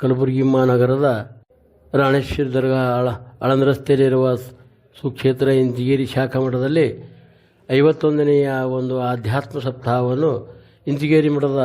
ಕಲಬುರಗಿ ಮಹಾನಗರದ ರಾಣೇಶ್ವರ ದರ್ಗಾ ಅಳ ಆಳಂದ ರಸ್ತೆಯಲ್ಲಿರುವ ಸುಕ್ಷೇತ್ರ ಇಂಜಿಗೇರಿ ಶಾಖಾ ಮಠದಲ್ಲಿ ಐವತ್ತೊಂದನೆಯ ಒಂದು ಆಧ್ಯಾತ್ಮ ಸಪ್ತಾಹವನ್ನು ಇಂಜಿಗೇರಿ ಮಠದ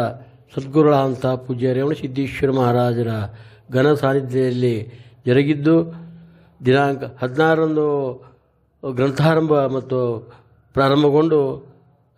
ಸದ್ಗುರುಳ ಅಂತ ಪೂಜ್ಯ ರೇವಣ ಸಿದ್ದೇಶ್ವರ ಮಹಾರಾಜರ ಘನ ಸಾನ್ನಿಧ್ಯದಲ್ಲಿ ಜರುಗಿದ್ದು, ದಿನಾಂಕ ಹದಿನಾರರಂದು ಗ್ರಂಥಾರಂಭ ಮತ್ತು ಪ್ರಾರಂಭಗೊಂಡು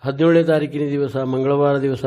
ಹದಿನೇಳನೇ ತಾರೀಕಿನ ದಿವಸ, ಮಂಗಳವಾರ ದಿವಸ,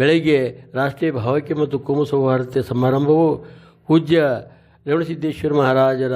ಬೆಳಗ್ಗೆ ರಾಷ್ಟ್ರೀಯ ಭಾವೈಕ್ಯ ಮತ್ತು ಕೋಮು ಸೌಹಾರ್ದತೆ ಸಮಾರಂಭವು ಪೂಜ್ಯ ರೇವಣಸಿದ್ದೇಶ್ವರ ಮಹಾರಾಜರ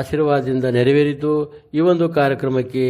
ಆಶೀರ್ವಾದದಿಂದ ನೆರವೇರಿತು. ಈ ಒಂದು ಕಾರ್ಯಕ್ರಮಕ್ಕೆ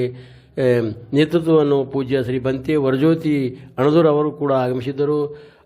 ನೇತೃತ್ವವನ್ನು ಪೂಜ್ಯ ಶ್ರೀ ಬಂತೆ ವರಜ್ಯೋತಿ ಅಣದೂರ್ ಅವರು ಕೂಡ ಆಗಮಿಸಿದ್ದರು.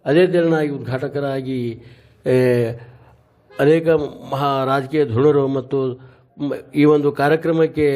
ಅದೇ ತೆರನಾಗಿ ಉದ್ಘಾಟಕರಾಗಿ ಅನೇಕ ಮಹಾ ರಾಜಕೀಯ ಧುರಣರು ಮತ್ತು ಈ ಒಂದು ಕಾರ್ಯಕ್ರಮಕ್ಕೆ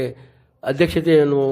ಅಧ್ಯಕ್ಷತೆಯನ್ನು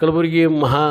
ಕಲಬುರಗಿ ಮಹಾ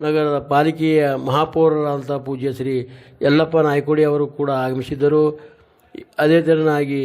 ನಗರದ ಪಾಲಿಕೆಯ ಮಹಾಪೌರರಾದಂಥ ಪೂಜ್ಯ ಶ್ರೀ ಯಲ್ಲಪ್ಪ ನಾಯ್ಕೋಡಿ ಅವರು ಕೂಡ ಆಗಮಿಸಿದ್ದರು. ಅದೇ ತೆರನಾಗಿ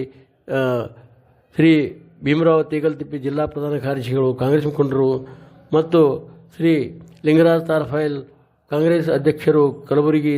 ಶ್ರೀ ಭೀಮರಾವ್ ತೇಗಲ್ತಿಪ್ಪಿ ಜಿಲ್ಲಾ ಪ್ರಧಾನ ಕಾರ್ಯದರ್ಶಿಗಳು ಕಾಂಗ್ರೆಸ್ ಮುಖಂಡರು ಮತ್ತು ಶ್ರೀ ಲಿಂಗರಾಜ್ ತಾರ್ಫೈಲ್ ಕಾಂಗ್ರೆಸ್ ಅಧ್ಯಕ್ಷರು ಕಲಬುರಗಿ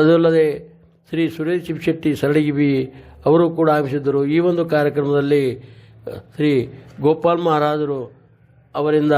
ಅದಲ್ಲದೆ ಶ್ರೀ ಸುರೇಶ್ ಶಿವಶೆಟ್ಟಿ ಸರಳಗಿಬಿ ಅವರು ಕೂಡ ಆಗಮಿಸಿದ್ದರು. ಈ ಒಂದು ಕಾರ್ಯಕ್ರಮದಲ್ಲಿ ಶ್ರೀ ಗೋಪಾಲ್ ಮಹಾರಾಜರು ಅವರಿಂದ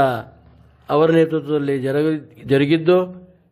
ಅವರ ನೇತೃತ್ವದಲ್ಲಿ ಜರಗ, ಜರುಗಿದ್ದು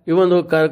ಈ ಒಂದು ಕಾರ್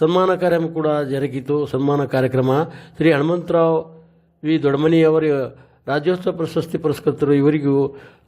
ಸನ್ಮಾನ ಕಾರ್ಯಕ್ರಮ ಕೂಡ ಜರುಗಿತು. ಸನ್ಮಾನ ಕಾರ್ಯಕ್ರಮ. ಶ್ರೀ ಹನುಮಂತರಾವ್ ವಿ. ದೊಡ್ಡಮನಿಯವರ, ರಾಜ್ಯೋತ್ಸವ ಪ್ರಶಸ್ತಿ ಪುರಸ್ಕೃತರು, ಇವರಿಗೂ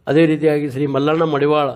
ಅದೇ ರೀತಿಯಾಗಿ ಶ್ರೀ ಮಲ್ಲಣ್ಣ ಮಡಿವಾಳ,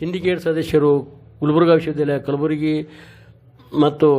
ಸಿಂಡಿಕೇಟ್ ಸದಸ್ಯರು, ಗುಲ್ಬರ್ಗಾ ವಿಶ್ವವಿದ್ಯಾಲಯ ಕಲಬುರಗಿ ಮತ್ತು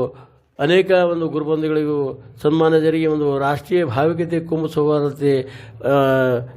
ಅನೇಕ ಒಂದು ಗುರುಬಂಧುಗಳಿಗೂ ಸನ್ಮಾನ ಜರಿಗೆ ಒಂದು ರಾಷ್ಟ್ರೀಯ ಭಾವಿಕತೆ ಕುಂಭ ಸೌಹಾರ್ದತೆ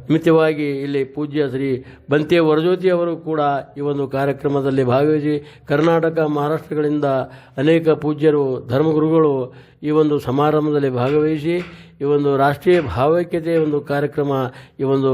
ನಿಮಿತ್ತವಾಗಿ ಇಲ್ಲಿ ಪೂಜ್ಯ ಶ್ರೀ ಬಂತೆ ವರಜ್ಯೋತಿ ಅವರು ಕೂಡ ಈ ಒಂದು ಕಾರ್ಯಕ್ರಮದಲ್ಲಿ ಭಾಗವಹಿಸಿ ಕರ್ನಾಟಕ, ಮಹಾರಾಷ್ಟ್ರಗಳಿಂದ ಅನೇಕ ಪೂಜ್ಯರು, ಧರ್ಮಗುರುಗಳು ಈ ಒಂದು ಸಮಾರಂಭದಲ್ಲಿ ಭಾಗವಹಿಸಿ ಈ ಒಂದು ರಾಷ್ಟ್ರೀಯ ಭಾವೈಕ್ಯತೆ ಒಂದು ಕಾರ್ಯಕ್ರಮ ಈ ಒಂದು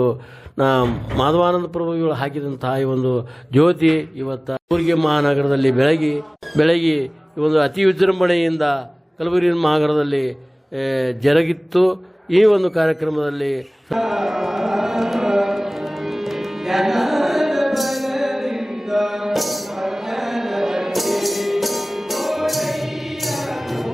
ಮಾಧವಾನಂದ ಪ್ರಭುಗಳು ಹಾಕಿದಂತಹ ಈ ಒಂದು ಜ್ಯೋತಿ ಇವತ್ತು ಕಲಬುರಗಿ ಮಹಾನಗರದಲ್ಲಿ ಬೆಳಗಿ ಬೆಳಗಿ ಈ ಒಂದು ಅತಿ ವಿಜೃಂಭಣೆಯಿಂದ ಕಲಬುರಗಿ ಮಹಾಗರದಲ್ಲಿ ಜರುಗಿತ್ತು. ಈ ಒಂದು ಕಾರ್ಯಕ್ರಮದಲ್ಲಿ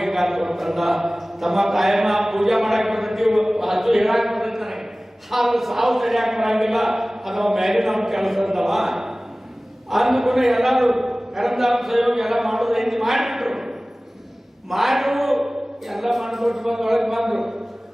ಹಿಂಗಾತು ಅಂತಂದ ತಮ್ಮ ತಾಯಮ್ಮ ಪೂಜೆ ಮಾಡಕ್ ಬರ್ತೈತಿ ಅದು ಹೇಳಕ್ ಬರ್ತೈತಿ ನನಗೆ ಹಾಲು ಸಾವು ತಡಿಯಾಕ ಬರಂಗಿಲ್ಲ, ಅಥವಾ ನಾವು ಕೆಲಸ ಅಂತವ ಅಂದ್ಕೊಂಡು ಎಲ್ಲರೂ ಕರಂದಾಮ ಸಹಯೋಗ ಎಲ್ಲ ಮಾಡೋದು ಹಿಂದೆ ಮಾಡಿಬಿಟ್ರು ಮಾಡಿದ್ರು ಎಲ್ಲ ಮಾಡ್ಬಿಟ್ಟು ಬಂದು ಒಳಗೆ ಬಂದ್ರು.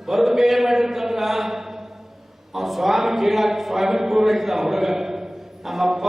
ಬರೋದಕ್ಕೆ ಏನ್ ಮಾಡಿರ್ತಂದ್ರ ಅವ್ನು ಸ್ವಾಮಿ ಕೇಳಕ್ ಸ್ವಾಮಿ ಪೂರೈಸಿದ ಹುಡುಗ. ನಮ್ಮಪ್ಪ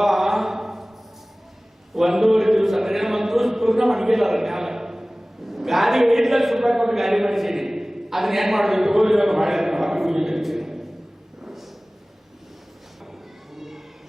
ಒಂದೂವರೆ ದಿವಸ, ಅಂದ್ರೆ ಒಂದು ದಿವಸ ಪೂರ್ಣ ಮಡಗಿಲ್ಲ ಅದ್ರ ಲಕ್ಷ ರೂಪಾಯಿ ಕೊಟ್ಟು ಗಾಡಿ ಮಾಡಿಸೀನಿ ಅದನ್ನ ಏನ್ ಮಾಡಬೇಕು ತಗೋಲಿ ಮಾಡಿ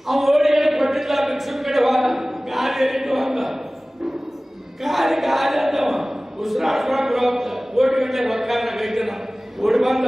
ಅವ್ನು ನೋಡಿ ಏನು ಕೊಟ್ಟಿಲ್ಲ, ಭಿಕ್ಷುಕ್ ಕಡೆ ಹೋದ. ಗಾಡಿ ಎಲ್ಲಿಟ್ಟು ಅಂತ ಗಾಡಿ ಗಾಡಿ ಅಂತವ ಉಸಿರಾಡ್ಕೊಳಕ್ ಬರೋತ್ತ ಓಡಿ ಗಂಟೆ ಒಕ್ಕಾರ ಕೈತನ ಓಡಿ ಬಂದ.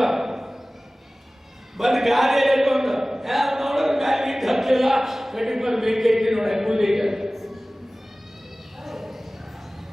ಬಂದ್ ಗಾಡಿ ಎಲ್ಲಿಟ್ಟು ಬಂದ. ಯಾರು ನೋಡಿದ್ರೆ ಗಾಡಿ ಇಟ್ಟು ಹತ್ತಿಲ್ಲ ಕಟ್ಟಿ ಬಂದು ಬೆಂಕಿ ಐತಿ ನೋಡಿ ಕೂಲಿ ಐತೆ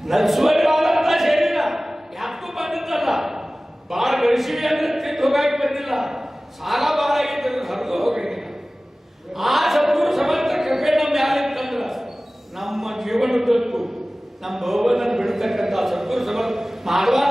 ನಲ್ಸುವರಿ ಅಂತ ಸೇರಿಲ್ಲ ಯಾಕೂ ಬಂದಿದ್ದಲ್ಲ ಬಾಳ ಗಳಿಸಿವಿ ಅಂದ್ರೆ ತಿಂದು ಹೋಗಕ್ಕೆ ಬಂದಿಲ್ಲ ಸಾಲ ಬಾಳ ಆಗಿತ್ತು ಹರಿದು ಹೋಗಿಲ್ಲ ಆ ಸದ್ಗುರು ಸಮರ್ಥ ಕೃಪೆ ನಮ್ಮ ಯಾರಿತ್ತಂದ್ರ ನಮ್ಮ ಜೀವನದಕ್ಕೂ ನಮ್ಮ ಭಗವಂತನ ಬಿಡ್ತಕ್ಕಂಥ ಸದ್ಗುರು ಸಮರ್ಥ ಮಾಧವಾನಂದ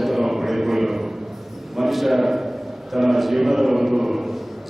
ನಾವು ಪಡೆದುಕೊಳ್ಳಬೇಕು ಮನುಷ್ಯ ತನ್ನ ಜೀವನದ ಒಂದು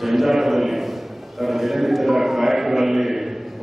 ಜಂಜಾಟದಲ್ಲಿ, ತನ್ನ ದಿನನಿತ್ಯದ ಕಾಯಕಗಳಲ್ಲಿ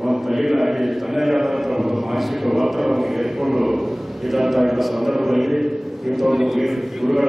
ಒಂದು ತಲೀನಾಗಿ ತನ್ನದೇ ಆದಂಥ ಒಂದು ಮಾನಸಿಕ ಒತ್ತಡವನ್ನು ಎತ್ಕೊಂಡು ಇದ್ದಂಥ ಸಂದರ್ಭದಲ್ಲಿ ಇಂಥ ಒಂದು ಗುರು- ಗುರುಗಳ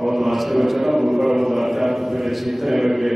ಒಂದು ಆಶೀರ್ವಚನ, ಗುರುಗಳ ಒಂದು ಆಧ್ಯಾತ್ಮಿಕ ಚಿಂತನೆಗಳಿಗೆ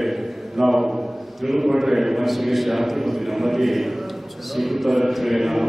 ನಾವು ತಿಳಿದುಕೊಂಡ್ರೆ ಮನಸ್ಸಿಗೆ ಶಾಂತಿ ಮತ್ತು ನೆಮ್ಮದಿ ಸಿಗುತ್ತದೆ ಅಂತೇಳಿ ನಾವು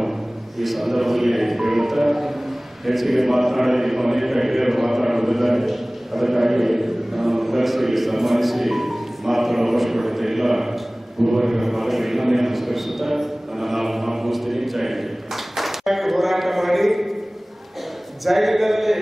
ಈ ಸಂದರ್ಭದಲ್ಲಿ ಹೇಳುತ್ತಾ ಹೆಚ್ಚಿಗೆ ಮಾತನಾಡಿ, ಅನೇಕ ಹಿರಿಯರು ಮಾತನಾಡುತ್ತಿದ್ದಾರೆ. ಅದಕ್ಕಾಗಿ ನಾನು ಮುಂದರಿಸಿ ಸನ್ಮಾನಿಸಿ ಮಾತನಾಡುವ ಅವಶ್ಯಕತೆ ಇಲ್ಲ. ಗುರುವರ್ಗರ ಮಾತ್ರ ಇನ್ನೊಮ್ಮೆ ನಮಸ್ಕರಿಸುತ್ತಾ ನನ್ನ ನಾವು ಮುಗಿಸ್ತೀನಿ. ಜೈ. ಹೋರಾಟ ಮಾಡಿ? ಜೈಲಿನಲ್ಲಿ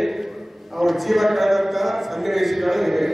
ಅವ್ರ ಜೀವ ಕಳೆದಂತ ಸನ್ನಿವೇಶಗಳು ಇವೆ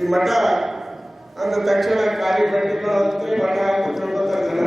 ಈ ಮಠ ಅಂದ ತಕ್ಷಣ ಕಾಲಿ ಬಟ್ಟಿಗಳು ಅಂತ ಮಠ ತಿಳ್ಕೊತಾರೆ ಜನ.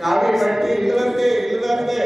ಕಾಲಿ ಬಟ್ಟಿ ಇಲ್ಲದಂತೆ ಇಲ್ಲದಂತೆ.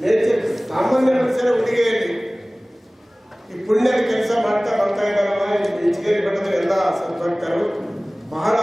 ಸಾಮಾನ್ಯ ಮನುಷ್ಯರ ಉಡುಗೆಯಲ್ಲಿ ಈ ಪುಣ್ಯದ ಕೆಲಸ ಮಾಡ್ತಾ ಬರ್ತಾ ಇದ್ದಾರಲ್ಲ ಇಂಜಿನಿಯರಿಂಗ್ ಮಠದ ಎಲ್ಲ ಸಂಪರ್ಕರು ಬಹಳ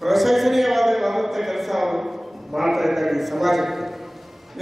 ಪ್ರಶಂಸನೀಯವಾದಂತ ಕೆಲಸ ಅವರು ಮಾಡ್ತಾ ಇದ್ದಾರೆ ಈ ಸಮಾಜಕ್ಕೆ.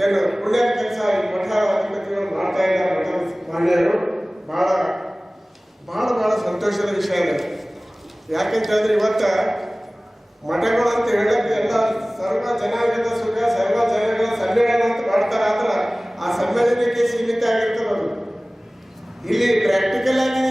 ಏನು, ಪುಣ್ಯದ ಕೆಲಸ ಈ ಮಠ ಅಧಿಪತಿಗಳು ಮಾಡ್ತಾ ಇದ್ದಾರೆ ಮಠದ ಮಾನ್ಯರು ಬಹಳ ಬಹಳ ಬಹಳ ಸಂತೋಷದ ವಿಷಯ ಇದೆ. ಯಾಕಂತ ಹೇಳಿದ್ರೆ ಇವತ್ತ ಮಠಗಳು ಅಂತ ಹೇಳಕ್ಕೆ ಎಲ್ಲ ಸರ್ವ ಜನಾಂಗದ ಸುಖ, ಸರ್ವ ಜನಗಳ ಸಮ್ಮೇಳನ ಅಂತ ಮಾಡ್ತಾರ ಆದ್ರ ಆ ಸಮ್ಮೇಳನಕ್ಕೆ ಸೀಮಿತ ಆಗಿರ್ತದೆ ಇಲ್ಲಿ ಪ್ರಾಕ್ಟಿಕಲ್ ಆಗಿ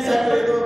ಇದು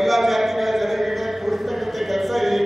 ಎಲ್ಲ ಜಾತಿಗಳ ಜನರಿಗೆ ಕೂಡಿಸ್ತಕ್ಕಂಥ ಕೆಲಸ ಈ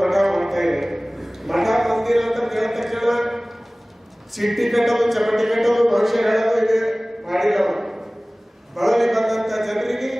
ಮಠ ಮಾಡ್ತಾ ಇದೆ. ಮಠ ಮಂದಿರ ಅಂತ ಹೇಳಿದ ತಕ್ಷಣ ಸಿಟ್ಟಿ ಕಟ್ಟೋದು ಚಮಟಿ ಕಟ್ಟೋದು ಭವಿಷ್ಯ ಹೇಳೋದು ಇದೆ ಮಾಡಿರೋ ಬಳಲಿ ಬಂದಂತ ಜನರಿಗೆ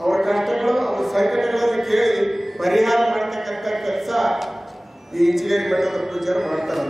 ಅವರ ಕಷ್ಟಗಳು, ಅವರ ಸಂಕಟಗಳನ್ನು ಕೇಳಿ ಪರಿಹಾರ ಮಾಡ್ತಕ್ಕಂಥ ಈ ಇಂಜಿನಿಯರಿಂಗ್ ಮೆಟಲ್ ಪೂಜಾರು ಮಾಡ್ತಾರೆ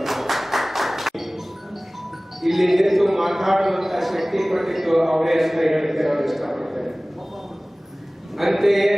ಇಲ್ಲಿ ನಿಂತು ಮಾತಾಡುವಂತ ಶಕ್ತಿ ಕೊಟ್ಟಿದ್ದು ಅವರೇ ಅಂತ ಹೇಳಕ್ಕೆ ನಾನು ಇಷ್ಟಪಡ್ತೇನೆ ಅಂತೆಯೇ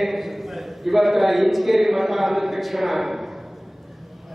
ಇವತ್ತ ಇಂಜಿನಿಯರಿ ಮಠ ಅಂದ ತಕ್ಷಣ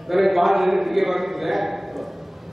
ನನಗೆ ಬಹಳ ನೆನಪಿಗೆ ಬರ್ತದೆ.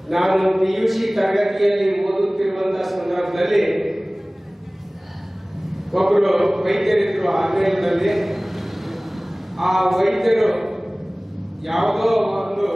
ನಾನು ಪಿ ಯು ಸಿ ತರಗತಿಯಲ್ಲಿ ಓದುತ್ತಿರುವಂತ ಸಂದರ್ಭದಲ್ಲಿ ಒಬ್ಬರು ವೈದ್ಯರಿದ್ರು ಆನ್ಲೈನ್ನಲ್ಲಿ. ಆ ವೈದ್ಯರು ಯಾವುದೋ ಒಂದು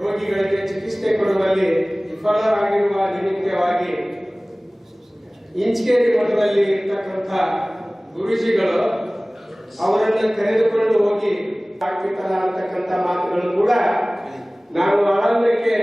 ರೋಗಿಗಳಿಗೆ ಚಿಕಿತ್ಸೆ ಕೊಡುವಲ್ಲಿ ವಿಫಲರಾಗಿರುವ ನಿಮಿತ್ತವಾಗಿ ಇಂಚಿಗೇರಿ ಮಠದಲ್ಲಿ ಇರ್ತಕ್ಕಂಥ ಗುರುಜಿಗಳು ಅವರನ್ನು ಕರೆದುಕೊಂಡು ಹೋಗಿ ಆಗ್ಬೇಕಲ್ಲ ಅಂತಕ್ಕಂಥ ಮಾತುಗಳು ಕೂಡ ನಾವು ಆರಂಭಕ್ಕೆ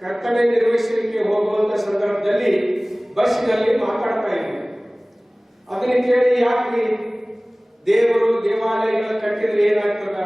ಕರ್ತವ್ಯ ನಿರ್ವಹಿಸಲಿಕ್ಕೆ ಹೋಗುವಂತ ಸಂದರ್ಭದಲ್ಲಿ ಬಸ್ನಲ್ಲಿ ಮಾತಾಡ್ತಾ ಇದ್ವಿ. ಅದನ್ನ ಕೇಳಿ ಯಾಕೆ ದೇವರು ದೇವಾಲಯಗಳ ಕಟ್ಟಿದ್ರೆ ಏನಾಗ್ತದ?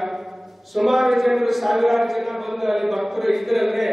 ಸುಮಾರು ಜನರು, ಸಾವಿರಾರು ಜನ ಬಂದು ಅಲ್ಲಿ ಭಕ್ತರು ಇದ್ರಂದ್ರೆ,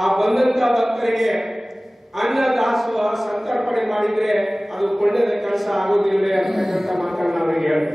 ಆ ಬಂದಂತ ಭಕ್ತರಿಗೆ ಅನ್ನ ದಾಸೋಹ ಸಂತರ್ಪಣೆ ಮಾಡಿದ್ರೆ ಅದು ಪುಣ್ಯದ ಕೆಲಸ ಆಗೋದಿಲ್ಲ ಅಂತಕ್ಕಂಥ ಮಾತನ್ನ ಅವರಿಗೆ ಹೇಳಿ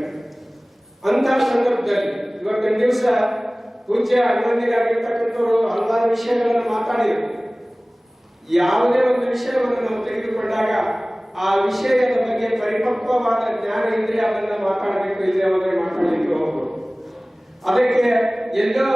ಅಂತ ಸಂದರ್ಭದಲ್ಲಿ ಇವತ್ತಿನ ದಿವಸ ಪೂಜ್ಯ ಅಣ್ಣಂದಿರಾಗಿರ್ತಕ್ಕಂಥವ್ರು ಹಲವಾರು ವಿಷಯಗಳನ್ನು ಮಾತಾಡಿದರು. ಯಾವುದೇ ಒಂದು ವಿಷಯವನ್ನು ನಾವು ತೆಗೆದುಕೊಂಡಾಗ ಆ ವಿಷಯದ ಬಗ್ಗೆ ಪರಿಪಕ್ವ ಪರಿಪಕ್ವವಾದ ಜ್ಞಾನ ಇದ್ರೆ ಅದನ್ನ ಮಾತಾಡಬೇಕು, ಇಲ್ಲೇ ಹೋದ್ರೆ ಮಾತಾಡಲಿಕ್ಕೆ ಹೋಗ್ಬೋದು. ಅದಕ್ಕೆ ಎಲ್ಲೋ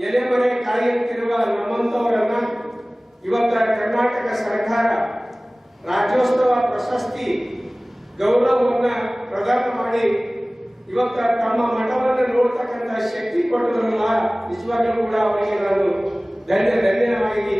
ಎಲೆ ಮನೆ ಕಾಯುತ್ತಿರುವ ನಮ್ಮಂತವರನ್ನ ಇವತ್ತ ಕರ್ನಾಟಕ ಸರ್ಕಾರ ರಾಜ್ಯೋತ್ಸವ ಪ್ರಶಸ್ತಿ ಗೌರವವನ್ನ ಪ್ರದಾನ ಮಾಡಿ ಇವತ್ತ ತಮ್ಮ ಮಠವನ್ನು ನೋಡ್ತಕ್ಕಂತ ಶಕ್ತಿ ಕೊಟ್ಟದ್ರಲ್ಲ ನಿಜವಾಗ್ಲೂ ಕೂಡ ಅವರಿಗೆ ನಾನು ಧನ್ಯ ಧನ್ಯವಾಗಿ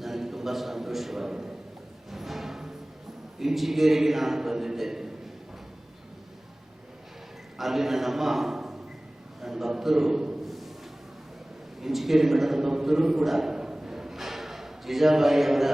ನನಗೆ ತುಂಬ ಸಂತೋಷವಾಗಿದೆ. ಇಂಚಿಗೇರಿಗೆ ನಾನು ಬಂದಿದ್ದೆ ಅಲ್ಲಿ ನನ್ನಮ್ಮ ನನ್ನ ಭಕ್ತರು ಇಂಚಿಕೇರಿ ಮಠದ ಭಕ್ತರು ಕೂಡ ಜೀಜಾಬಾಯಿ ಅವರ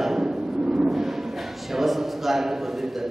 ಶವ ಸಂಸ್ಕಾರಕ್ಕೆ ಬಂದಿದ್ದರು.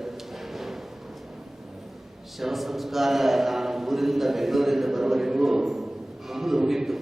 ಶವ ಸಂಸ್ಕಾರ ನಾನು ಊರಿಂದ ಬೆಂಗಳೂರಿಂದ ಬರುವವರೆಗೂ ಮುಗಿದು ಹೋಗಿತ್ತು.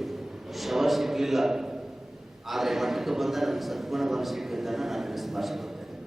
ಶವ ಸಿಗಲಿಲ್ಲ. ಆದರೆ ಮಠಕ್ಕೆ ಬಂದ ನನ್ನ ಸದ್ಗುಣ ಮನಸ್ಸಿಟ್ಟಿದ್ದನ್ನು ನಾನು ಸ್ಮರಿಸಿಕೊಳ್ತೇನೆ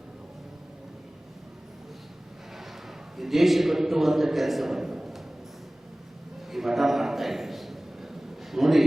ಈ ದೇಶ ಕಟ್ಟುವಂಥ ಕೆಲಸವನ್ನು ಈ ಮಠ ಮಾಡ್ತಾ ಇದೆ ನೋಡಿ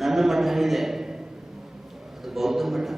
ನನ್ನ ಮಠ ಇದೆ ಅದು ಬೌದ್ಧ ಮಠ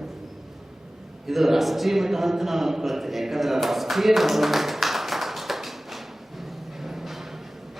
ಮಠ ಅಂತ ನಾನು ಅನ್ಕೊಳ್ತೇನೆ. ಯಾಕಂದ್ರೆ ರಾಷ್ಟ್ರೀಯ ಅಂದ್ರೆ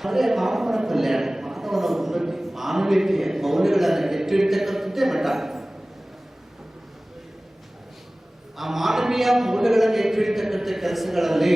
ಅದೇ ಮಾನವನ ಕಲ್ಯಾಣ, ಮಾನವನ ಉನ್ನತಿ ಮಾನವೀಯತೆಯ ಮೌಲ್ಯಗಳನ್ನು ಎತ್ತಿಡ್ತಕ್ಕಂಥದ್ದೇ ಮಠ ಆ ಮಾನವೀಯ ಮೌಲ್ಯಗಳನ್ನು ಎತ್ತಿಡ್ತಕ್ಕಂಥ ಕೆಲಸಗಳಲ್ಲಿ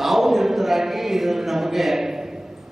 ತಾವು ನಿರತರಾಗಿ ಇದರಲ್ಲಿ ನಮಗೆ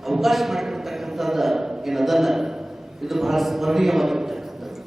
ಅವಕಾಶ ಮಾಡಿಕೊಡ್ತಕ್ಕಂಥದ್ದು ಏನದನ್ನ, ಇದು ಬಹಳ ಸ್ಮರಣೀಯವಾಗಿರ್ತಕ್ಕಂಥದ್ದು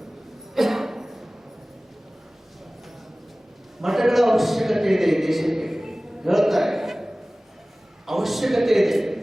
ಮಠಗಳ ಅವಶ್ಯಕತೆ ಇದೆ ಈ ದೇಶಕ್ಕೆ. ಹೇಳ್ತಾರೆ. ಅವಶ್ಯಕತೆ ಇದೆ.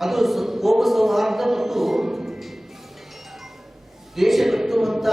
ಅದು ಕೋಪ ಸೌಹಾರ್ದ ಮತ್ತು ದೇಶ ಕಟ್ಟುವಂತ,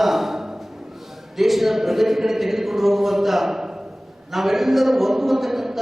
ದೇಶದ ಪ್ರಗತಿ ಕಡೆ ತೆಗೆದುಕೊಂಡು ಹೋಗುವಂತ, ನಾವೆಲ್ಲರೂ ಒಂದು ಅಂತಕ್ಕಂಥ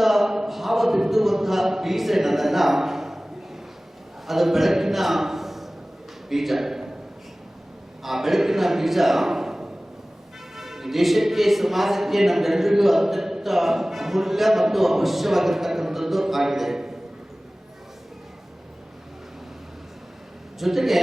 ಭಾವ ಬಿದ್ದುವಂತಹ ಬೀಜ ಏನದಲ್ಲ? ಅದು ಬೆಳಕಿನ ಬೀಜ. ಆ ಬೆಳಕಿನ ಬೀಜ ದೇಶಕ್ಕೆ ಸಮಾಜಕ್ಕೆ ನಮ್ಮೆಲ್ಲರಿಗೂ ಅತ್ಯಂತ ಅಮೂಲ್ಯ ಮತ್ತು ಅವಶ್ಯವಾಗಿರ್ತಕ್ಕಂಥದ್ದು ಆಗಿದೆ. ಜೊತೆಗೆ,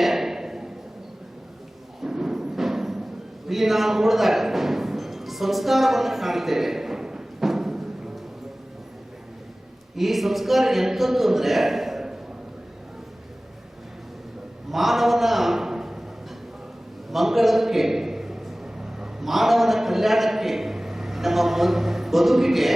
ಇಲ್ಲಿ ನಾವು ನೋಡಿದಾಗ ಸಂಸ್ಕಾರವನ್ನು ಕಾಣ್ತೇವೆ. ಈ ಸಂಸ್ಕಾರ ಎಂಥದ್ದು ಅಂದ್ರೆ, ಮಾನವನ ಮಂಗಳಕ್ಕೆ ಮಾನವನ ಕಲ್ಯಾಣಕ್ಕೆ ನಮ್ಮ ಬದುಕಿಗೆ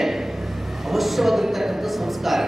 ಅವಶ್ಯವಾಗಿರ್ತಕ್ಕಂಥ ಸಂಸ್ಕಾರ.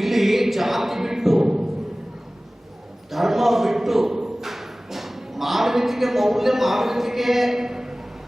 ಇಲ್ಲಿ ಜಾತಿ ಬಿಟ್ಟು, ಧರ್ಮ ಬಿಟ್ಟು, ಮಾನವೀಯತೆಗೆ ಮೌಲ್ಯ, ಮಾನವೀಯತೆಗೆ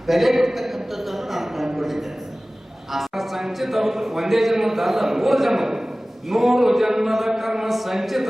ಬೆಲೆ ಕೊಡ್ತಕ್ಕಂಥದ್ದನ್ನು ನಾನು ಕಂಡುಕೊಂಡಿದ್ದೇನೆ. ಸಂಚಿತ ಒಂದೇ ಜನ್ಮದ ಅಲ್ಲ ನೂರು ಜನ್ಮ. ನೂರು ಜನ್ಮದ ಕರ್ಮ ಸಂಚಿತ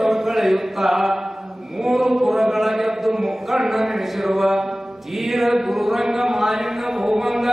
ಮೂರು ಪುರಗಳ ಗೆದ್ದು ಮುಕ್ಕಣ್ಣ ನೆನೆಸಿರುವ ತೀರ ಗುರುರಂಗ ಮಾಲಿಂಗ ಭೂಮಂಗ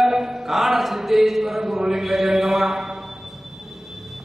ಕಾಡ ಸಿದ್ದೇಶ್ವರ ಗುರುಲಿಂಗ ಜಂಗಮ.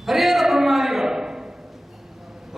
ಹರಿಹರ ಬ್ರಹ್ಮಾನಿಗಳು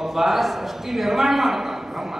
ಒಬ್ಬ ಸೃಷ್ಟಿ ನಿರ್ಮಾಣ ಮಾಡ್ತಾನ, ಬ್ರಹ್ಮ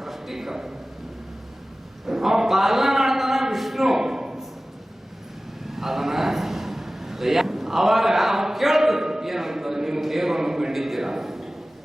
ಸೃಷ್ಟಿ ಅವ ಪಾಲನ ಮಾಡ್ತಾನ ವಿಷ್ಣು. ಅದನ್ನ ಅವಾಗ ಕೇಳ್ಬೇಕು, ಏನಂತ ನೀವು ದೇವರನ್ನು ಕಂಡಿದ್ದೀರಾ?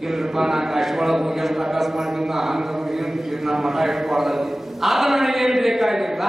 ಇಲ್ರಿಪ್ಪ ನಾ ಕಾಶಿ ಹೋಗಿ ಅಂತ ಅಕಸ್ಮಾತ್ ನಿಮ್ನ ಹಂಗ ಏನು ನಾ ಮಠ ಇಟ್ಕೊಳ್ದಲ್ಲಿ. ಆಗ ನನಗೇನು ಬೇಕಾಗಿಲ್ಲ?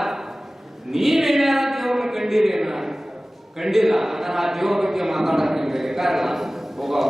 ನೀವೇನಾರ ದೇವ್ರನ್ನ ಕಂಡಿರೇನ ಕಂಡಿಲ್ಲ. ಅಂದ್ರೆ ಆ ದೇವ್ರ ಬಗ್ಗೆ ಮಾತಾಡೋಕೆ ನಿಮ್ಗೆ ಬೇಕಾಗಿಲ್ಲ. ಹೋಗೋ.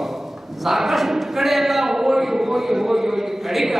ಸಾಕಷ್ಟು ಕಡೆ ಎಲ್ಲ ಹೋಗಿ ಹೋಗಿ ಹೋಗಿ ಹೋಗಿ ಕಡಿಕ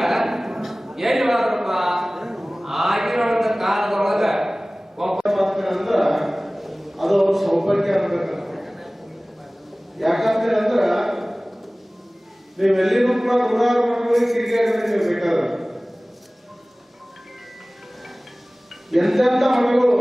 ಎಲ್ಲಿ ಹೋದ್ರಪ್ಪ? ಆಗಿರೋಂಥ ಕಾಲದೊಳಗ ಒಬ್ಬ ಅಂದ್ರ ಅದು ಅವ್ರ ಸೌಭಾಗ್ಯ ಅನ್ಬೇಕು ಯಾಕಂದ್ರೆ ಅಂದ್ರ ನೀವೆಲ್ಲಿನೂ ಕೂಡ ನೂರಾರು ಮಕ್ಕಳಿಗೆ ಕಿರಿಕಿರಿ ನೀವು ಬೇಕಾದ ಎಂತೆಂತ ಮನೆಗಳು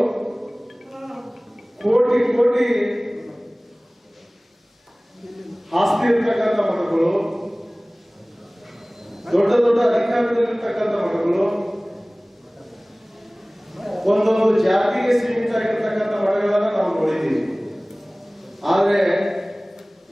ಕೋಟಿ ಕೋಟಿ ಆಸ್ತಿ ಇರ್ತಕ್ಕಂಥ ಮಠಗಳು ದೊಡ್ಡ ದೊಡ್ಡ ಅಧಿಕಾರದಲ್ಲಿರ್ತಕ್ಕಂಥ ಮಠಗಳು ಒಂದೊಂದು ಜಾತಿಗೆ ಸೀಮಿತ ಆಗಿರ್ತಕ್ಕಂಥ ಮಠಗಳನ್ನ ನಾವು ನೋಡಿದ್ದೀವಿ ಆದ್ರೆ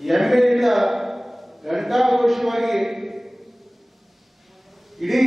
ಹೆಮ್ಮೆಯಿಂದ ಘಂಟಾಘೋಷವಾಗಿ ಇಡೀ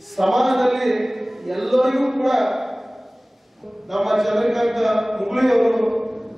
ಸಮಾಜದಲ್ಲಿ ಎಲ್ಲರಿಗೂ ಕೂಡ ನಮ್ಮ ಚಂದ್ರಕಾಂತ ಮುಗುಳಿಯವರು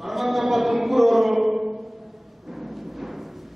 ಹನುಮಂತಪ್ಪ ಅವರು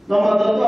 ನಮ್ಮ ದತ್ತ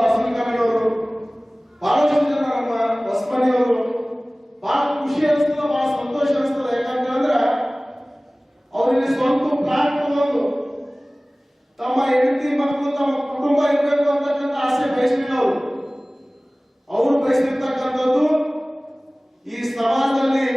ಸಮಾಜದಲ್ಲಿ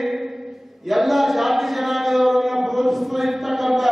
ಎಲ್ಲ ಜಾತಿ ಜನಾಂಗದವರನ್ನ ಪ್ರೋತ್ಸಾಹ ಇರ್ತಕ್ಕಂಥ,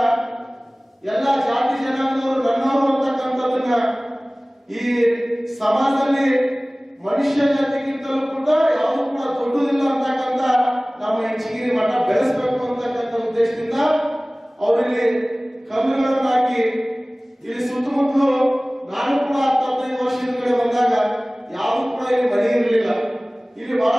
ಎಲ್ಲ ಜಾತಿ ಜನಾಂಗದವರು ನನ್ನವರು ಅಂತಕ್ಕಂಥದನ್ನ ಈ ಸಮಾಜದಲ್ಲಿ ಮನುಷ್ಯ ಜಾತಿ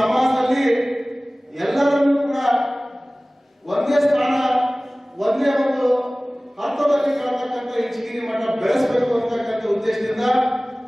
ಸಮಾಜದಲ್ಲಿ ಎಲ್ಲರನ್ನೂ ಕೂಡ ಒಂದೇ ಸ್ಥಾನ ಒಂದೇ ಒಂದು ಹಂತದಲ್ಲಿ ಕಾಣತಕ್ಕಂಥ ಇಂಚಿಗಿರಿ ಮಠ ಬೆಳೆಸಬೇಕು ಅಂತಕ್ಕಂಥ ಉದ್ದೇಶದಿಂದ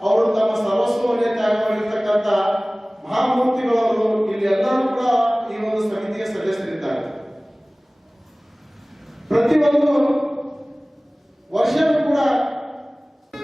ಅವರು ತಮ್ಮ ಸರ್ವಸ್ವವನ್ನೇ ತ್ಯಾಗ ಮಾಡಿರ್ತಕ್ಕಂಥ ಮಹಾಮೂರ್ತಿಗಳವರು ಇಲ್ಲಿ ಎಲ್ಲರೂ ಕೂಡ ಈ ಒಂದು ಸಮಿತಿಯ ಸದಸ್ಯರಿದ್ದಾರೆ ಪ್ರತಿಯೊಂದು ವರ್ಷವೂ ಕೂಡ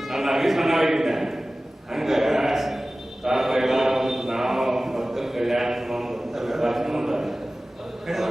ಸಣ್ಣಾಗಿ ಸಣ್ಣಾಗಿದ್ದೆ ಹಂಗ ತಾಪ ಎಲ್ಲ ಒಂದು ನಾವು ಭಕ್ತರ ಕಲ್ಯಾಣ ಒಂದು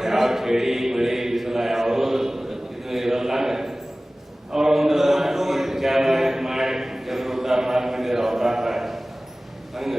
ಯಾವ ಚಳಿ ಮಳೆ ಬಿಸಿಲ ಯಾವ ಇದು ಇರಲ್ಲ ಅವ್ರ ಒಂದು ವಿಚಾರ ಮಾಡಿ ಎಲ್ಲರೂ ಉದ್ಧಾರ ಮಾಡ್ಕೊಂಡಿರೋ ಅವ್ರ ಹಂಗ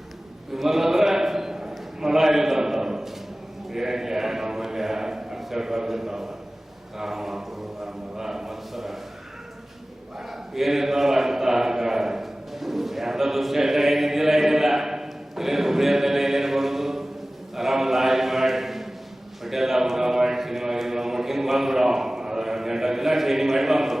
ಅದ್ರ ಗಂಟೆ ದಿನ ಚೇಂಜ್ ಮಾಡಿ ಬಂದ್ರು.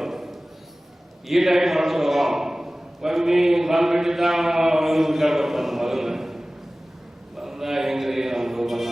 ಈ ಟೈಮ್ ಮಾಡ್ತದ ಒಮ್ಮೆ ಬಂದ್ಬಿಟ್ಟಿದ್ದ ಬರ್ತಾನ ಮೊದಲು ಬಂದ, ಹೆಂಗ್ರಿ, ನಮ್ದು ಬಂದ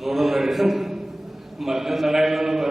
ನೋಡು. ನಡಿ ಮೊದಲ ಸಲ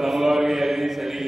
ನಮ್ಮವ್ರಿಗೆ ಎಲ್ಲಿ ಸಲಿ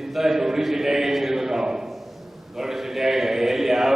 ಇತ್ತ ದೊಡ್ಡ ಸಿಟಿಯಾಗಿ ಸೇರ್ಬೇಕು ನಾವು. ದೊಡ್ಡ ಸಿಟಿಯಾಗಿ ಎಲ್ಲಿ ಯಾವ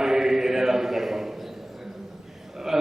ಅಂತ ಕಟ್ಕೊಂಡು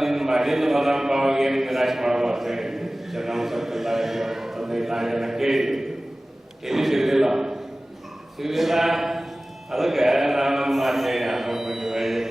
ನಿನ್ನ ಮನೆಯಿಂದ ಬಂದಪ್ಪ ಅವಾಗ ಏನು ನಿರಾಶೆ ಮಾಡಬಾರ್ದು ಹೇಳಿ. ಚೆನ್ನಾಗಿ ಸ್ವಲ್ಪ ಇಲ್ಲ ತಂದೆ ಇಲ್ಲ ಎಲ್ಲ ಎಲ್ಲಿ ಸಿಗಲಿಲ್ಲ ಸಿಗಲಿಲ್ಲ ಅದಕ್ಕೆ ನಾನು ಮಾತೇ ಹಾಕೊಂಡು ಹೇಳಿ.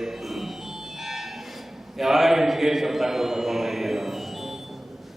ಯಾವಾಗ ಹೆಚ್ಚಿಗೆ ಸ್ವಲ್ಪ ಕರ್ಕೊಂಡು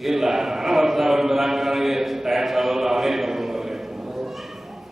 ಇಲ್ಲ, ನಾನು ಹೊಸ ಒಂದು ನನಗೆ ಟೈಮ್ ಸಾಲಲ್ಲ ಅವನೇ ಕರ್ಕೊಂಡು ಹೋಗಬೇಕು.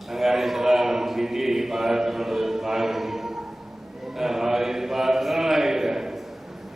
ಹಂಗಾಗಿ ಸಲ ನಮ್ಮ ಸಿಟಿ ಭಾಳ ತಗೊಂಡು ಭಾಳ ಇದು ಭಾಳ ಚೆನ್ನಾಗಿದೆ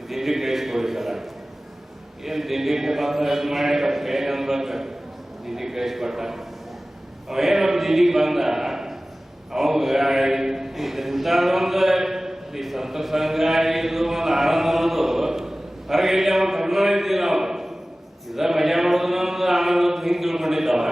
ದಿಂಡಿ ಕಳಿಸ್ಕೊಡಿ ಸಲ. ಏನು ದಿಂಡಿ ಇದು ಮಾಡಿ ಏನು ಅನ್ಬೇಕು ದಿಂಡಿ ಕಳಿಸ್ಕೊಟ್ಟ. ಅವ ನಮ್ಮ ದಿಂಡಿಗೆ ಬಂದ, ಅವಾಗ ಇಂಥದ್ದೊಂದು ಈ ಸಂತ ಸಂಘ ಇದು ಒಂದು ಆನಂದ ಅನ್ನೋದು. ಹೊರಗೆ ಇಲ್ಲಿ ಅವ ಕರ್ನಾಟಕ ಇದ್ದೀವಿ ಅವ. ಇದ ಮಜಾ ಮಾಡೋದು ಒಂದು ಆನಂದ ಹಿಂಗೆ ತಿಳ್ಕೊಂಡಿದ್ದವ.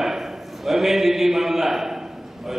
ಒಮ್ಮೆ ದಿಲ್ಲಿ ಬಂದ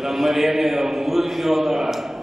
ನಮ್ಮಲ್ಲಿ ಏನು ಮೂರು ದಿನ ಹೋಗ್ತಾವ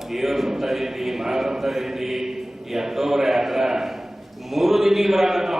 ದೇವ್ರ ಸಪ್ತ ದಿಲ್ಲಿ ಮಾಘ ಸಪ್ತ ದಿಲ್ಲಿ ಈ ಅಕ್ಟೋಬರ್ ಯಾತ್ರ. ಮೂರು ದಿನಿಗೆ ಬರಾಕತ್ತ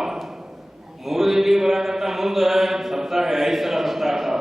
ಮೂರು ದಿನಿಗೆ ಬರಾಕತ್ತ ಮುಂದೆ ಸಪ್ತಾಹ ಐದು ಸಲ ಸಪ್ತಾಹ ಆಗ್ತಾವ.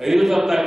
ಐದು ಸಪ್ತಾಹ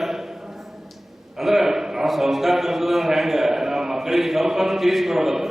ಅಂದ್ರೆ ನಾವು ಸಂಸ್ಕಾರ ಕಲಿಸೋದ್ರ ಹೆಂಗ? ನಾವು ಮಕ್ಕಳಿಗೆ ಸ್ವಲ್ಪ ತಿಳಿಸ್ಕೊಡ್ಬೇಕು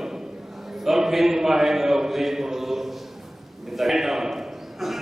ಸ್ವಲ್ಪ ಹೆಂಗಪ್ಪ ಹೆಂಗ ಉಪದೇಶ ಕೊಡೋದು ನಾವು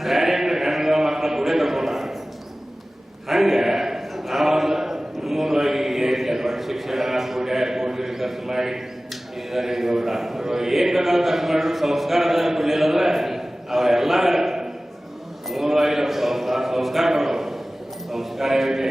ಡೈರೆಕ್ಟ್ ಹೆಂಗ ಮಕ್ಕಳ ಗುಡೆ ತಗೊಂಡ. ಹಂಗ ನಾವೊಂದು ಮೂಲವಾಗಿ ಶಿಕ್ಷಣ, ಗುಡೆ, ಕೋಟಿ ಖರ್ಚು ಮಾಡಿ ಇಂಜಿನಿಯರಿಂಗ್ ಡಾಕ್ಟರ್, ಏನ್ ಬೇಕಾದ್ರೂ ಖರ್ಚು ಮಾಡಿದ್ರು ಸಂಸ್ಕಾರದ ಕೊಡ್ಲಿಲ್ಲ ಅಂದ್ರೆ ಅವೆಲ್ಲ ಮೂಲವಾಗಿ ನಾವು ಸಂಸ್ಕಾರ ಸಂಸ್ಕಾರ ಕೊಡಬೇಕು ಸಂಸ್ಕಾರ ಏನಿದೆ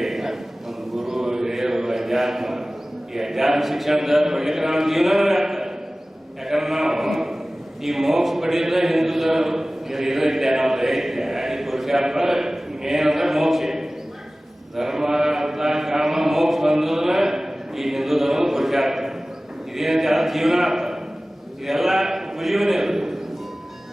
ಒಂದು ಗುರು ಹಿರಿಯರು ಅಧ್ಯಾತ್ಮ ಈ ಅಧ್ಯಾತ್ಮ ಶಿಕ್ಷಣದ ಪಡಿಲಿಕ್ಕೆ ನಮ್ಮ